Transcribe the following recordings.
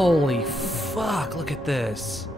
Holy fuck, look at this.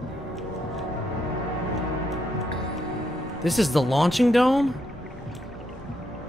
This is the launching dome?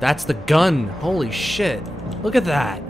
That's the gun. Holy shit. Look at that.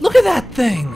Look at that thing.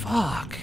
Fuck.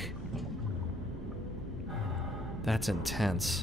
That's intense.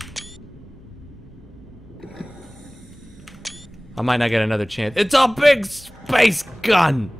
I might not get another chance. It's a big space gun!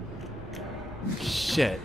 Shit.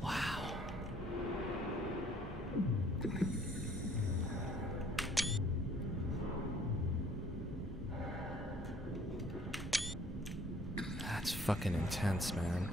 Wow. That's fucking intense, man.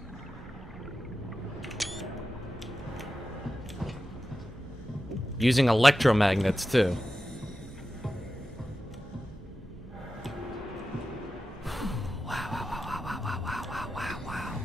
Using electromagnets, too. wow, wow, wow, wow, wow, wow, wow, wow.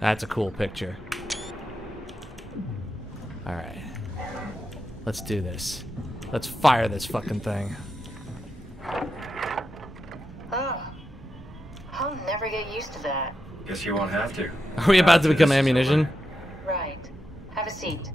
That's a cool picture. Let's do this. Let's fire this fucking thing. Oh. I'll never get used to that. Guess you won't have to. Are we about to become ammunition? Right. Have a seat.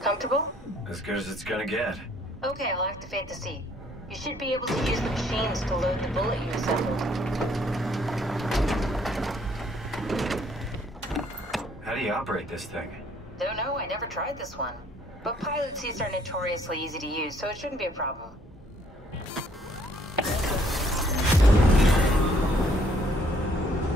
Comfortable? As good as it's gonna get. Okay, I'll activate the seat. You should be able to use the machines to load the bullet you assembled. Do you operate this thing? Don't know, I never tried this one. But pilot seats are notoriously easy to use, so it shouldn't be a problem.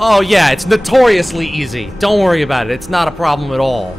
Oh yeah, it's notoriously easy. Don't worry about it. It's not a problem at all.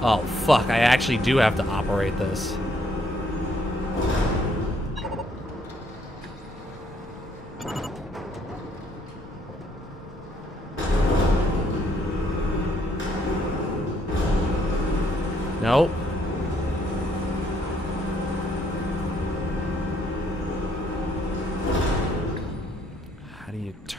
Oh fuck, I actually do have to operate this.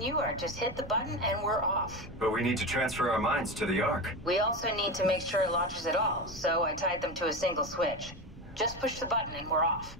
Okay, you are. Just hit the button and we're off. But we need to transfer our minds to the Ark. We also need to make sure it launches at all, so I tied them to a single switch. Just push the button and we're off.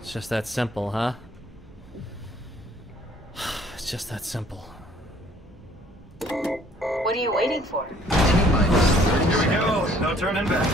It's just that simple, huh? It's just that simple. What are you waiting for? Here we go. No turning back.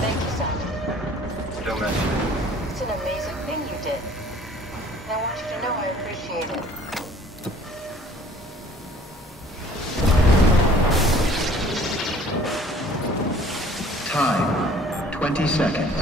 Thank you, Simon. Don't mention it. It's an amazing thing you did. And I want you to know I appreciate it. Time, 20 seconds.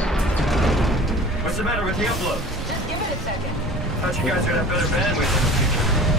What's the matter with the upload? Just give it a second. Thought you guys would have better bandwidth in the future.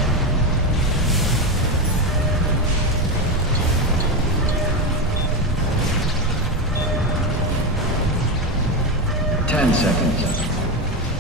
Ten seconds.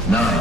Nine.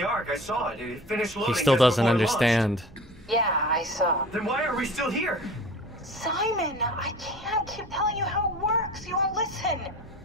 the Ark. I saw it. It finished loading. He still doesn't understand. Yeah, I saw. Then why are we still here? Simon, I can't keep telling you how it works. You won't listen.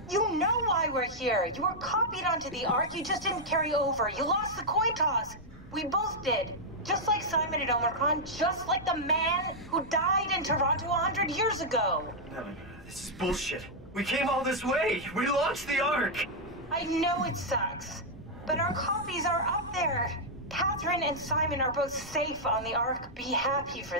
You know why we're here. You were copied onto the Ark. You just didn't carry over. You lost the coin toss. We both did. Just like Simon at Omicron, just like the man who died in Toronto a hundred years ago. No, no, no, this is bullshit. We came all this way. We launched the Ark. I know it sucks, but our copies are up there. Catherine and Simon are both safe on the Ark. Be happy for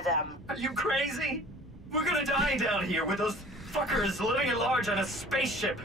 them. Are you crazy? We're gonna die down here with those fuckers living at large on a spaceship.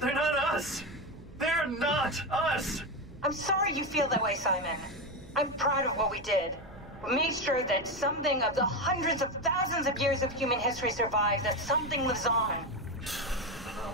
They're not us. They're not us. I'm sorry you feel that way, Simon. I'm proud of what we did. We made sure that something of the hundreds of thousands of years of human history survives, that something lives on.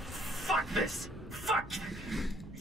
Fuck this. Fuck.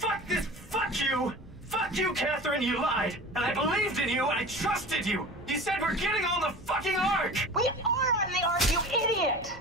Fuck this. Fuck you. Fuck you, Catherine. You lied. And I believed in you. I trusted you. You said we're getting on the fucking Ark. We are on the Ark, you idiot!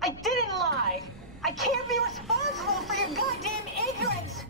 I didn't lie. I can't be responsible for your goddamn ignorance.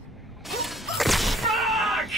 You fuck- Fuck!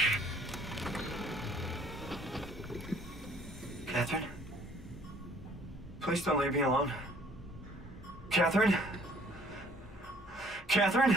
Catherine? Please don't leave me alone. Catherine? Catherine?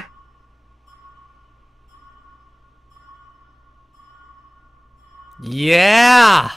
Yeah!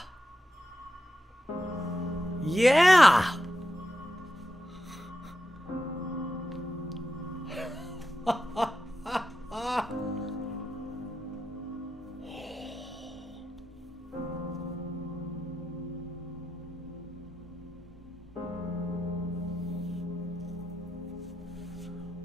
Yeah!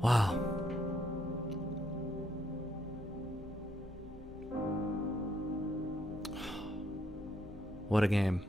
wow. What a game.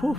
Whew.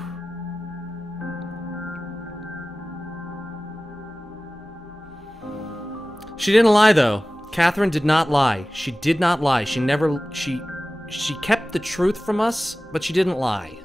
She didn't lie though. Catherine did not lie. She did not lie. She never she she kept the truth from us, but she didn't lie.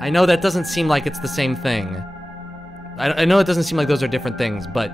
I know that doesn't seem like it's the same thing. I, I know it doesn't seem like those are different things, but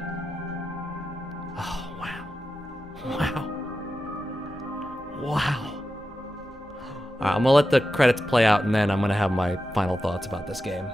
I'm gonna let the credits play out, and then I'm gonna have my final thoughts about this game.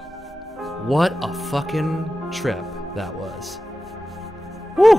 What a fucking trip that was. Whew.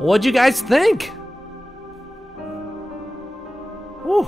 What'd you guys think? Whew.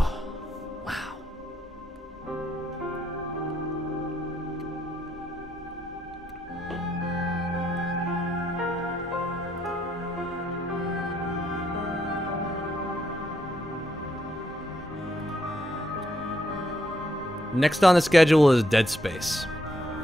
Next on the schedule is Dead Space.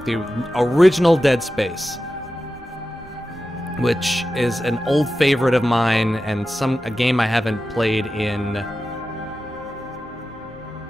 The original Dead Space. Which is an old favorite of mine and some a game I haven't played in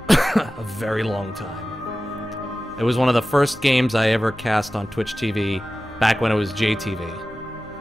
a very long time. It was one of the first games I ever cast on Twitch TV back when it was JTV.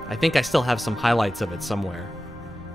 I think I still have some highlights of it somewhere.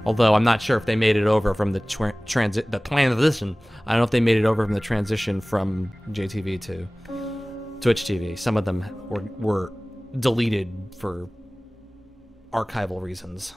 Although I'm not sure if they made it over from the tra- transit the transition. I don't know if they made it over from the transition from JTV to Twitch TV. Some of them were were deleted for archival reasons.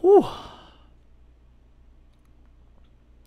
Whew.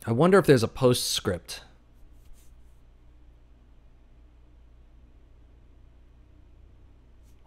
I wonder if there's a postscript.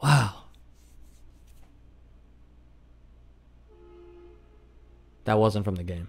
Wow. That wasn't from the game.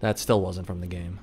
That still wasn't from the game.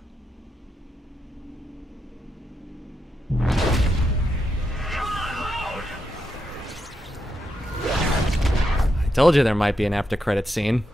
I told you there might be an after credit scene.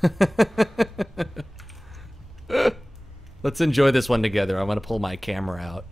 Let's enjoy this one together. I'm going to pull my camera out.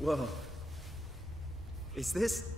Whoa. Is this.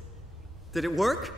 Did it work?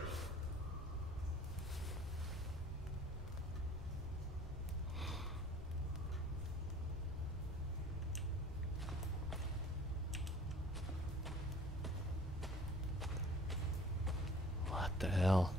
What the hell?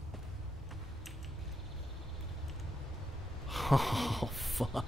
Oh, fuck.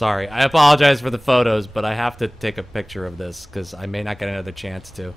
Sorry, I apologize for the photos, but I have to take a picture of this because I may not get another chance to.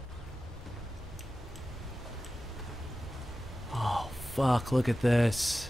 Oh, fuck, look at this.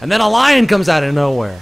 And then a lion comes out of nowhere.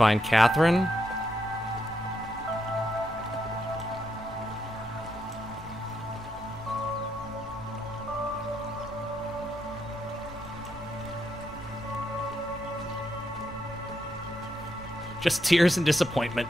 Find Catherine? Just tears and disappointment.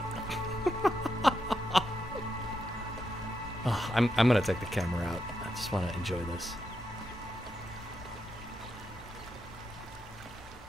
oh, I'm, I'm gonna take the camera out. I just want to enjoy this.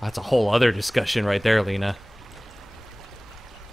That's a whole other discussion right there, Lena.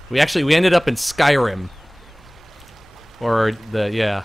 We actually we ended up in Skyrim. Or the yeah.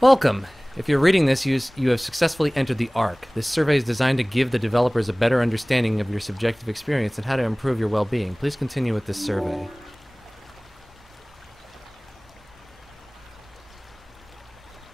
Welcome. If you're reading this, you, you have successfully entered the ARK. This survey is designed to give the developers a better understanding of your subjective experience and how to improve your well-being. Please continue with this survey.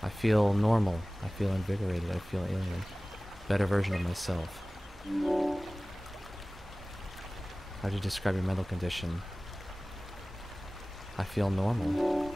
I feel normal. I feel invigorated. I feel alien. Better version of myself. How do you describe your mental condition? I feel normal.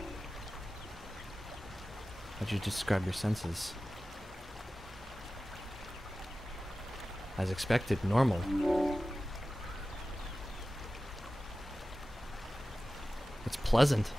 How'd you describe your senses? As expected, normal. It's pleasant.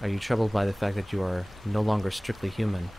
Are you troubled by the fact that you are no longer strictly human?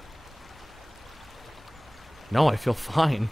No, I feel fine.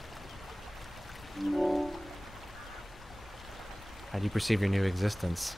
How do you perceive your new existence?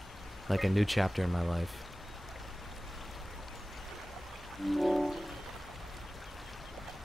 Like a new chapter in my life. Do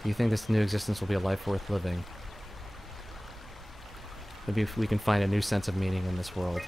you think this new existence will be a life worth living? Maybe if we can find a new sense of meaning in this world.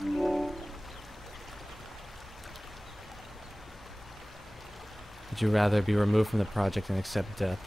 Would you rather be removed from the project and accept death?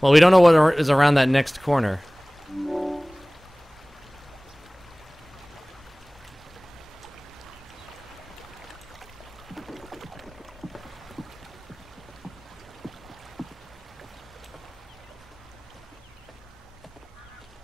Well, we don't know what is around that next corner.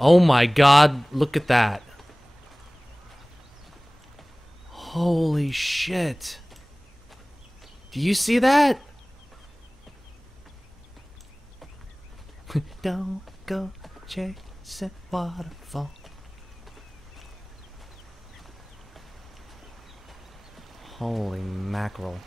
Oh my god, look at that. Holy shit. Do you see that? Don't go chasing waterfall. Holy mackerel.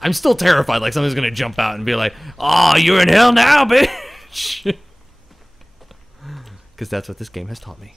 I'm still terrified like something's gonna jump out and be like, Oh, you're in hell now, bitch! Because that's what this game has taught me.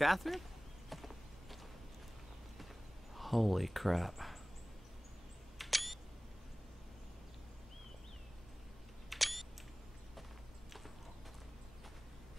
Catherine? Holy crap.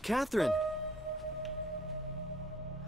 Catherine!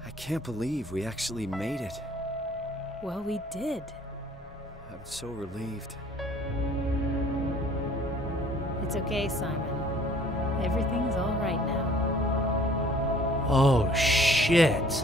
I can't believe we actually made it. Well, we did. I'm so relieved. It's okay, Simon. Everything's all right now. Oh shit.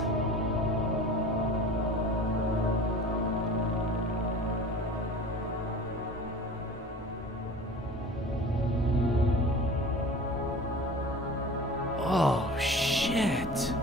Oh shit.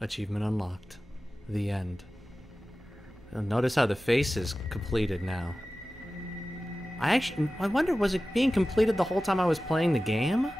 Achievement unlocked. The end. Notice how the face is completed now. I actually, I wonder, was it being completed the whole time I was playing the game?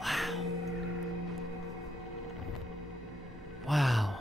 Wow. Wow.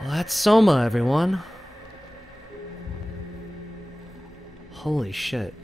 Well, that's Soma, everyone. Holy shit.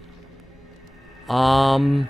Um.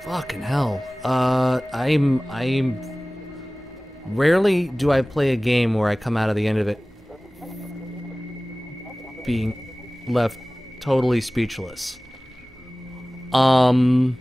Fucking hell. Uh, I'm. I'm. Rarely do I play a game where I come out of the end of it being left totally speechless. Um.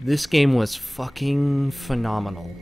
This game was fucking phenomenal.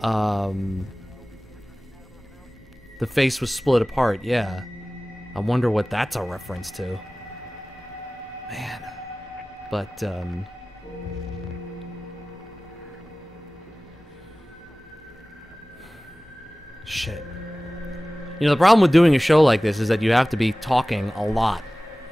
Um. The face was split apart, yeah. I wonder what that's a reference to. Man. But, um. Shit. You know, the problem with doing a show like this is that you have to be talking a lot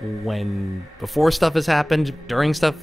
when before stuff has happened, during stuff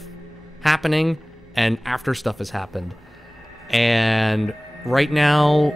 happening, and after stuff has happened. And right now,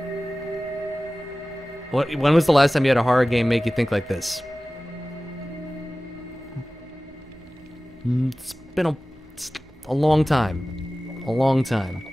when was the last time you had a horror game make you think like this? Mm, it's been a, it's a long time. A long time.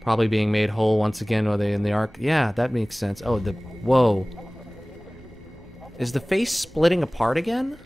Probably being made whole once again, are they in the Ark? Yeah, that makes sense. Oh, the... Whoa. Is the face splitting apart again?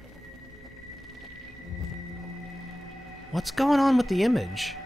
What's going on with the image?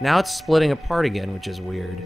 Now it's splitting apart again, which is weird.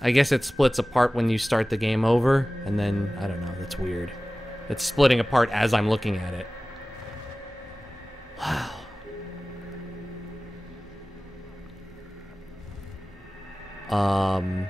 I guess it splits apart when you start the game over, and then, I don't know, that's weird. It's splitting apart as I'm looking at it. Wow. Um,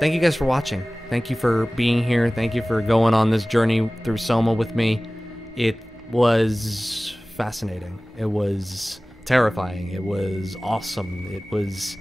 thank you guys for watching. Thank you for being here. Thank you for going on this journey through Soma with me. It was fascinating. It was terrifying. It was awesome. It was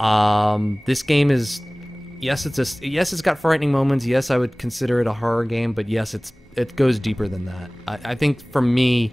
um this game is yes it's a yes it's got frightening moments. Yes, I would consider it a horror game, but yes, it's it goes deeper than that. I, I think for me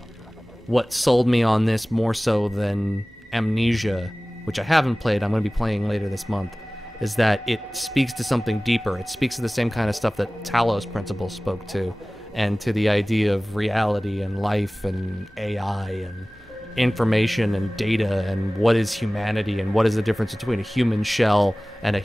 what sold me on this more so than Amnesia, which I haven't played, I'm going to be playing later this month, is that it speaks to something deeper. It speaks to the same kind of stuff that Talos Principle spoke to, and to the idea of reality and life and AI and information and data and what is humanity and what is the difference between a human shell and a,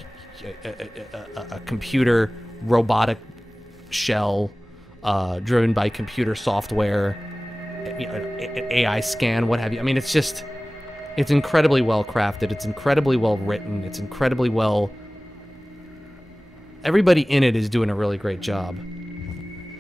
a, a, a, computer robotic shell uh, driven by computer software, you know, an AI scan, what have you. I mean, it's just, it's incredibly well crafted. It's incredibly well written. It's incredibly well. Everybody in it is doing a really great job.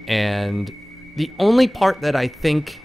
And the only part that I think.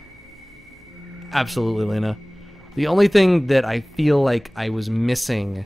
Absolutely, Lena. The only thing that I feel like I was missing.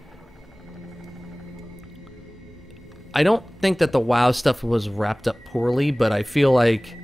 I don't think that the WAU stuff was wrapped up poorly, but I feel like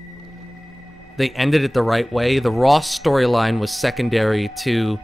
they ended it the right way. The Ross storyline was secondary to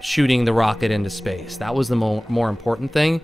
shooting the rocket into space. That was the mo more important thing.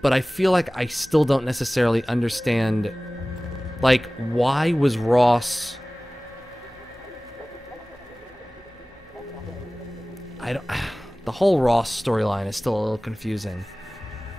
But I feel like I still don't necessarily understand, like, why was Ross... I don't... The whole Ross storyline is still a little confusing.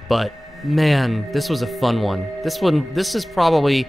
But, man, this was a fun one. This one, this is probably...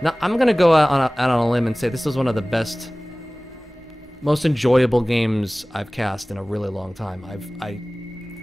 Now, I'm gonna go out on a, out on a limb and say this was one of the best most enjoyable games I've cast in a really long time. I've I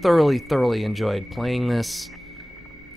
thoroughly, thoroughly enjoyed playing this,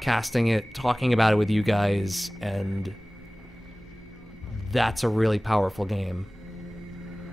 casting it, talking about it with you guys, and that's a really powerful game.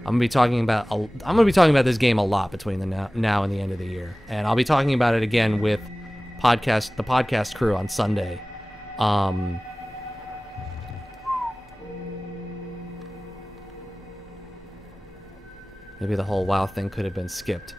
I'm gonna be talking about a, I'm gonna be talking about this game a lot between the now, now and the end of the year, and I'll be talking about it again with podcast the podcast crew on Sunday. Um, Maybe the whole WAU thing could have been skipped.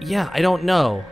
Yeah, I don't know.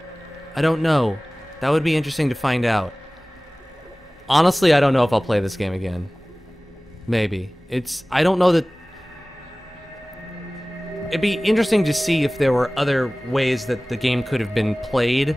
I don't know. That would be interesting to find out. Honestly, I don't know if I'll play this game again. Maybe. It's I don't know that it'd be interesting to see if there were other ways that the game could have been played,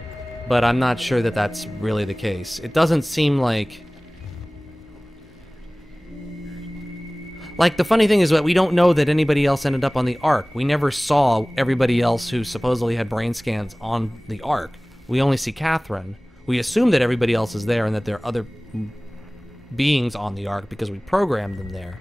but I'm not sure that that's really the case. It doesn't seem like Like the funny thing is that we don't know that anybody else ended up on the Ark. We never saw everybody else who supposedly had brain scans on the Ark. We only see Catherine. We assume that everybody else is there and that there are other beings on the Ark because we programmed them there.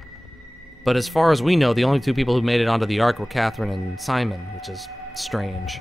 But as far as we know, the only two people who made it onto the Ark were Catherine and Simon, which is strange.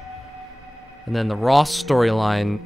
And then the Ross storyline.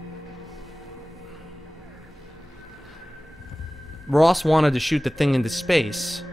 Ross wanted to shoot the thing into space.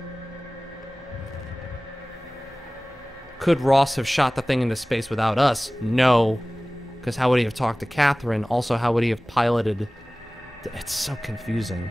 Could Ross have shot the thing into space without us? No. Because how would he have talked to Catherine? Also, how would he have piloted? It's so confusing.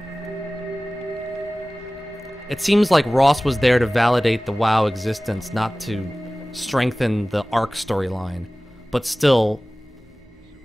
It seems like Ross was there to validate the WAU existence, not to strengthen the Ark storyline. But still,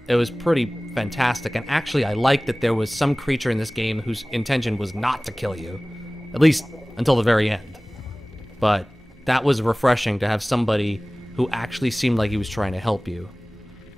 it was pretty fantastic. And actually, I like that there was some creature in this game whose intention was not to kill you. At least until the very end. But that was refreshing to have somebody who actually seemed like he was trying to help you.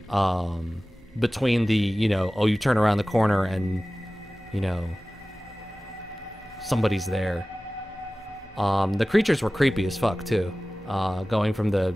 Um, between the, you know, oh, you turn around the corner and, you know, somebody's there. Um, the creatures were creepy as fuck too. Uh, going from the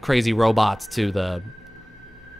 crazy robots to the,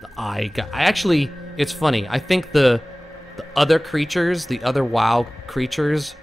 the eye guy. I actually, it's funny. I think the the other creatures, the other WAU creatures,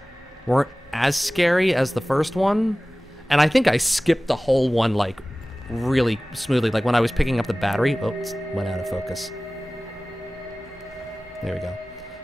weren't as scary as the first one. And I think I skipped the whole one like really smoothly. Like when I was picking up the battery, oops, went out of focus. There we go.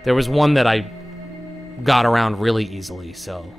There was one that I got around really easily, so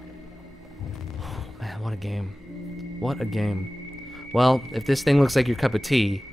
What a game. What a game. Well, if this thing looks like your cup of tea,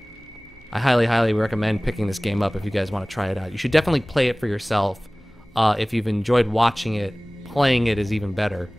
I highly, highly recommend picking this game up if you guys want to try it out. You should definitely play it for yourself. Uh, if you've enjoyed watching it, playing it is even better.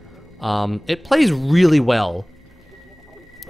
Um, it plays really well.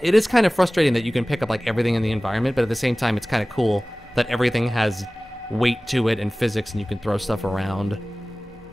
It is kind of frustrating that you can pick up like everything in the environment, but at the same time, it's kind of cool that everything has weight to it and physics, and you can throw stuff around.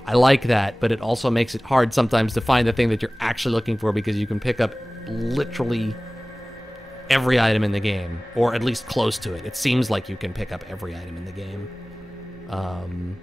I like that, but it also makes it hard sometimes to find the thing that you're actually looking for because you can pick up literally every item in the game, or at least close to it. It seems like you can pick up every item in the game. Um,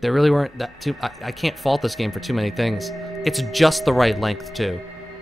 there really weren't that too. I, I can't fault this game for too many things. It's just the right length too.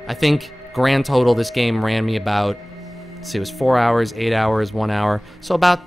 I think grand total this game ran me about. Let's see, it was four hours, eight hours, one hour, so about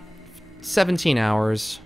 17 hours.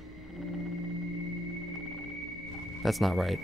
That's not right.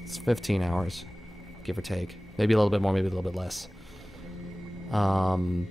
It's 15 hours, give or take. Maybe a little bit more, maybe a little bit less. Um,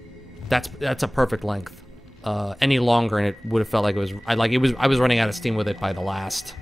that's that's a perfect length. Uh, any longer, and it would have felt like it was. I like it was. I was running out of steam with it by the last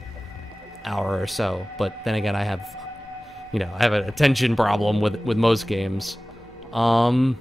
hour or so. But then again, I have, you know, I have an attention problem with with most games. Um,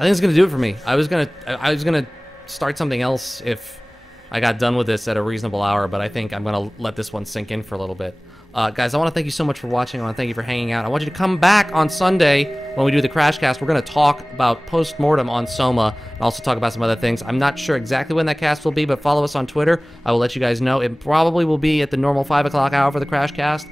I think it's gonna do it for me. I was gonna I was gonna start something else if I got done with this at a reasonable hour, but I think I'm gonna let this one sink in for a little bit. Uh, guys, I want to thank you so much for watching. I want to thank you for hanging out. I want you to come back on Sunday when we do the Crash Cast. We're going to talk about post-mortem on Soma and also talk about some other things. I'm not sure exactly when that cast will be, but follow us on Twitter. I will let you guys know. It probably will be at the normal 5 o'clock hour for the Crash Cast.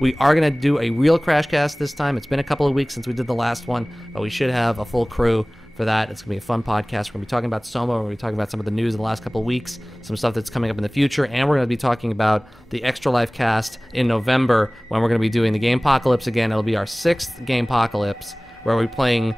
We are going to do a real Crash Cast this time. It's been a couple of weeks since we did the last one, but we should have a full crew for that. It's going to be a fun podcast. We're going to be talking about Soma. We're going to be talking about some of the news in the last couple of weeks, some stuff that's coming up in the future, and we're going to be talking about the Extra Life cast in November when we're going to be doing the Game Apocalypse again. It'll be our sixth Game Apocalypse where we're playing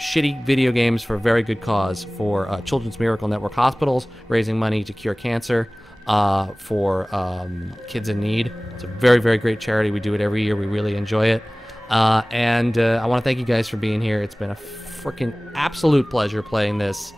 shitty video games for a very good cause for uh, Children's Miracle Network hospitals, raising money to cure cancer. Uh, for um, kids in need. It's a very, very great charity. We do it every year. We really enjoy it. Uh, and uh, I want to thank you guys for being here. It's been a freaking absolute pleasure playing this.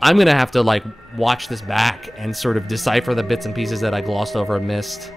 I'm gonna have to like watch this back and sort of decipher the bits and pieces that I glossed over and missed.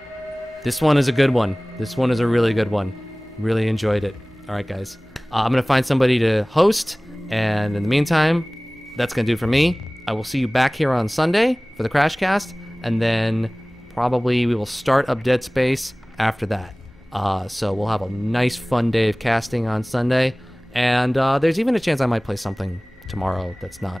This one is a good one. This one is a really good one. Really enjoyed it. All right, guys. Uh, I'm gonna find somebody to host, and in the meantime, that's gonna do for me. I will see you back here on Sunday for the Crash Cast, and then probably we will start up Dead Space after that. Uh, so we'll have a nice, fun day of casting on Sunday, and uh, there's even a chance I might play something tomorrow that's not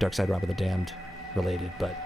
Dark Side Rob of the Damned related, but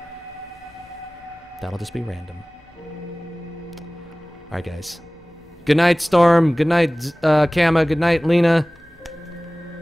That'll just be random. All right, guys. Good night, Storm. Good night, uh, Kama. Good night, Lena.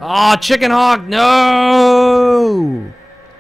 Aw, Chicken Hawk, no!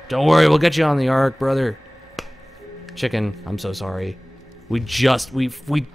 Don't worry, we'll get you on the Ark, brother. Chicken, I'm so sorry. We just we we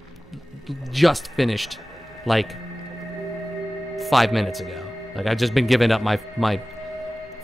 just finished like five minutes ago. Like I've just been giving up my my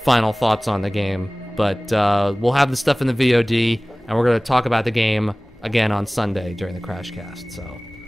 final thoughts on the game, but uh, we'll have the stuff in the VOD, and we're gonna talk about the game again on Sunday during the Crash Cast. So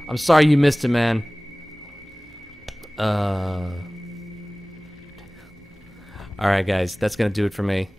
I'm sorry you missed it, man. Uh. All right, guys, that's gonna do it for me.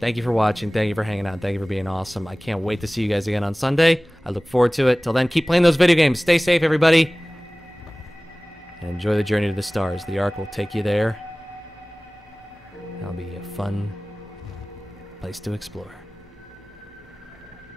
Thank you for watching. Thank you for hanging out. Thank you for being awesome. I can't wait to see you guys again on Sunday. I look forward to it. Till then, keep playing those video games. Stay safe, everybody. And enjoy the journey to the stars. The Ark will take you there. That'll be a fun place to explore.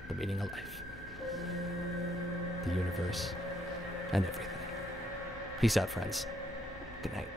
The meaning of life, the universe, and everything. Peace out, friends. Good night.